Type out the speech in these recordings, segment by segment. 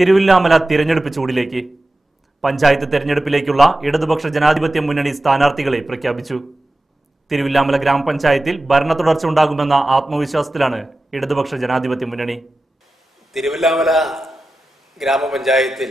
തിരുവില്ലാമല തിരഞ്ഞെടുപ്പ് ചൂടിലേക്ക്. പഞ്ചായത്ത് തെരഞ്ഞെടുപ്പിലേക്കുള്ള ഇടതുപക്ഷ ജനാധിപത്യ മുന്നണി സ്ഥാനാർത്ഥികളെ പ്രഖ്യാപിച്ചു. തിരുവില്ലാമല ഗ്രാമപഞ്ചായത്തിൽ ഭരണ തുടർച്ച ഉണ്ടാകുമെന്ന ആത്മവിശ്വാസത്തിലാണ് ഇടതുപക്ഷ ജനാധിപത്യ മുന്നണി. തിരുവല്ലാമല ഗ്രാമപഞ്ചായത്തിൽ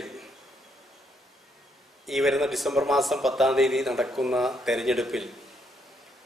ഈ വരുന്ന ഡിസംബർ മാസം പത്താം തീയതി നടക്കുന്ന തെരഞ്ഞെടുപ്പിൽ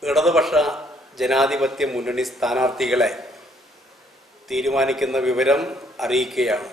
ഇടതുപക്ഷ ജനാധിപത്യ മുന്നണി സ്ഥാനാർത്ഥികളെ തീരുമാനിക്കുന്ന വിവരം അറിയിക്കുകയാണ്.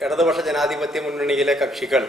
ഇടതുപക്ഷ ജനാധിപത്യ മുന്നണിയിലെ കക്ഷികൾ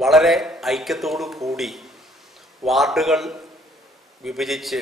വളരെ ഐക്യത്തോടു കൂടി വാർഡുകൾ വിഭജിച്ച്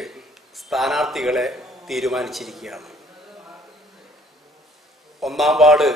സ്ഥാനാർത്ഥികളെ തീരുമാനിച്ചിരിക്കുകയാണ്. ഒന്നാം വാർഡ്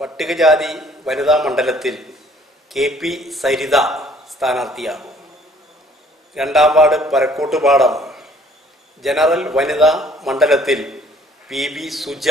പട്ടികജാതി വനിതാ മണ്ഡലത്തിൽ കെ പി സരിത സ്ഥാനാർത്ഥിയാകും. രണ്ടാം വാർഡ് പരക്കോട്ടുപാടം ജനറൽ വനിതാ മണ്ഡലത്തിൽ പി ബി സുജ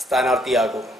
സ്ഥാനാർത്ഥിയാകും.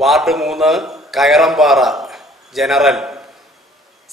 വാർഡ് മൂന്ന് കയറമ്പാറ ജനറൽ.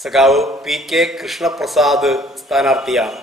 സഖാവ് പി കെ കൃഷ്ണപ്രസാദ് സ്ഥാനാർത്ഥിയാണ്.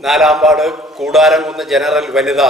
നാലാം വാർഡ് കൂടാരംകുന്ന് ജനറൽ വനിത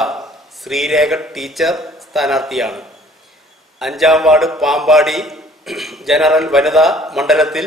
ശ്രീരേഖ ടീച്ചർ സ്ഥാനാർത്ഥിയാണ്. അഞ്ചാം വാർഡ് പാമ്പാടി ജനറൽ വനിതാ മണ്ഡലത്തിൽ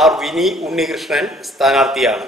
ആർ വിനി ഉണ്ണികൃഷ്ണൻ സ്ഥാനാർത്ഥിയാണ്.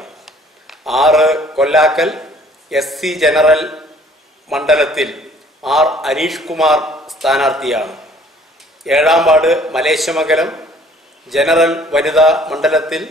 ആറ് കൊല്ലാക്കൽ എസ് സി ജനറൽ മണ്ഡലത്തിൽ ആർ അനീഷ് കുമാർ സ്ഥാനാർത്ഥിയാണ്. ഏഴാം വാർഡ് മലേശമംഗലം ജനറൽ വനിതാ മണ്ഡലത്തിൽ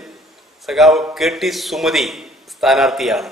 സഖാവ് കെ ടി സുമതി സ്ഥാനാർത്ഥിയാണ്.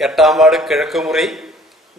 എട്ടാം വാർഡ് കിഴക്കുമുറി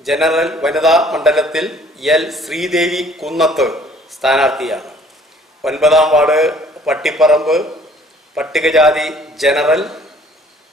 ജനറൽ വനിതാ മണ്ഡലത്തിൽ എൽ ശ്രീദേവി കുന്നത്ത് സ്ഥാനാർത്ഥിയാണ്. ഒൻപതാം വാർഡ് പട്ടിപ്പറമ്പ് പട്ടികജാതി ജനറൽ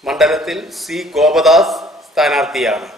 മണ്ഡലത്തിൽ സി ഗോപദാസ് സ്ഥാനാർത്ഥിയാണ്.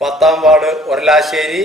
പത്താം വാർഡ് ഒരലാശ്ശേരി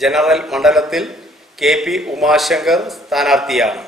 ജനറൽ മണ്ഡലത്തിൽ കെ പി ഉമാശങ്കർ സ്ഥാനാർത്ഥിയാണ്.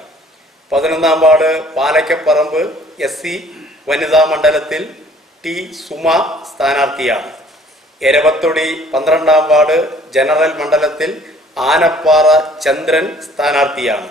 പതിനൊന്നാം വാർഡ് പാലക്കപ്പറമ്പ് എസ് സി വനിതാ മണ്ഡലത്തിൽ ടി സുമ സ്ഥാനാർത്ഥിയാണ്. എരവത്തൊടി പന്ത്രണ്ടാം വാർഡ് ജനറൽ മണ്ഡലത്തിൽ ആനപ്പാറ ചന്ദ്രൻ സ്ഥാനാർത്ഥിയാണ്.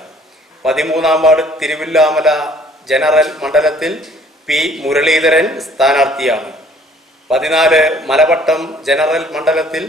പതിമൂന്നാം വാർഡ് തിരുവില്ലാമല ജനറൽ മണ്ഡലത്തിൽ പി മുരളീധരൻ സ്ഥാനാർത്ഥിയാണ്. പതിനാല് മലവട്ടം ജനറൽ മണ്ഡലത്തിൽ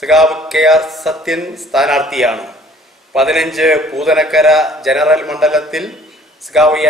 സഖാവ് കെ ആർ സത്യൻ സ്ഥാനാർത്ഥിയാണ്. പതിനഞ്ച് പൂതനക്കര ജനറൽ മണ്ഡലത്തിൽ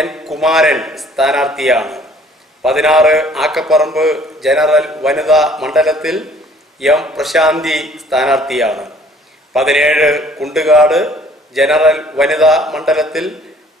എൻ കുമാരൻ സ്ഥാനാർത്ഥിയാണ്. പതിനാറ് ആക്കപ്പറമ്പ് ജനറൽ വനിതാ മണ്ഡലത്തിൽ എം പ്രശാന്തി സ്ഥാനാർത്ഥിയാണ്. പതിനേഴ് കുണ്ടുകാട് ജനറൽ വനിതാ മണ്ഡലത്തിൽ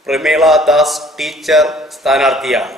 പ്രമീള ദാസ് ടീച്ചർ സ്ഥാനാർത്ഥിയാണ്.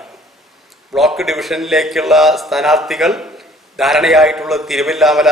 ബ്ലോക്ക് ഡിവിഷനിലേക്കുള്ള സ്ഥാനാർത്ഥികൾ ധാരണയായിട്ടുള്ള തിരുവല്ലാമല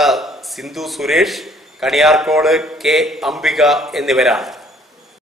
സിന്ധു സുരേഷ് കണിയാർക്കോട് കെ അംബിക എന്നിവരാണ്.